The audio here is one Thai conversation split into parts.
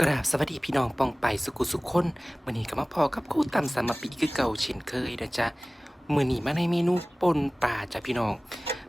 กราบสวัสดีพี่น้องปองไปสุกุสุขคนมื้อนี้ก็มาพอกับคู่ตำสามปีคือเก่าเช่นเคยนะจ๊ะมื้อนี้มาในเมนูปนปลาจ้ะพี่น้อง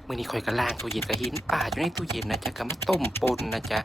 มื้อนี้ข่อยก็ล้างตู้เย็นก็เห็นปลาอยู่ในตู้เย็นนะจ๊ะก็มาต้มปนนะจ๊ะ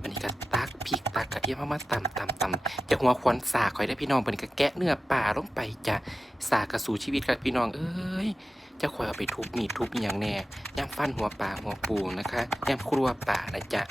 มื้อนี้ก็ตักพริกตักกระเทียมมามาตำตำตำจากหัวควันสากข่อยได้พี่น้องมื้อนี้ก็แกะเนื้อปลาลงไปจ้ะสากระสู่ชีวิตครับพี่น้องเอ้ยจะข่อยเอาไปทุบมีดทุบอย่างแน่ย่ำฟันหัวปลาหัวปูนะคะย่ำครัวปลานะจ๊ะ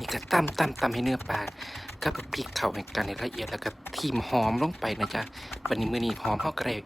นี่ก็ตำตำตำให้เนื้อปลาก็พริกเข่าให้กันในละเอียดแล้วก็ทีมหอมลงไปนะจ๊ะวันนี้มื้อนี้หอมเข้าก็ได้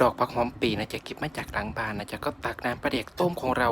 ดอกผักหอมปีนะจ๊ะเก็บมาจากหลังบ้านนะจ๊ะก็ตักน้ำปลาเด็กต้มของเรา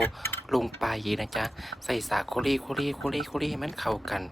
ลงไปนะจ๊ะใส่สาโคเล่โคเล่โคเล่โคเล่มันเข้ากัน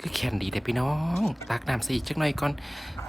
คือแค่นดีเด้พี่น้อง ตักน้ำใส่อีจักหน่อยก่อน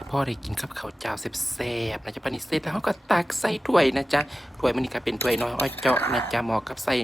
พ่อได้กินกับข้าวเจ้าแซ่บๆนะจ๊ะปานนี้เสร็จแล้วเขาก็ตักใส่ถ้วยนะจ๊ะถ้วยมันนี่ก็เป็นถ้วยน้อยอ้อยเจาะนะจ๊ะเหมาะกับใส่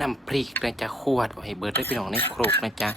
น้ำพริกนะจ๊ะขวดเอาให้เบิร์ดได้พี่น้องในครกนะจ๊ะ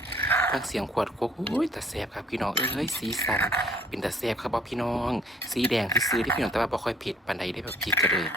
ฟังเสียงขวดโคกอุ้ยแต่แสบครับพี่น้องเอ้ยสีสันเป็นแต่แสบครับพี่น้อง สีแดงที่ซื้อที่พี่น้องแต่ว่าบ่ค่อยผ็ดปานใดได้แบบกก็เลย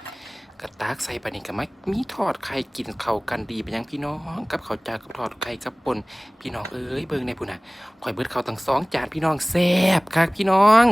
กระตากใส่ปานนี้ก็มามีทอดไข่กินเข่ากันดีไปยังพี่น้องกับเขาจากับทอดไข่กับปนพี่น้องเอ้ยเบิ่งในพุ่นน่ะข่อยเบิดข้าตั้งสองจานพี่น้องแซ่บครับพี่น้อง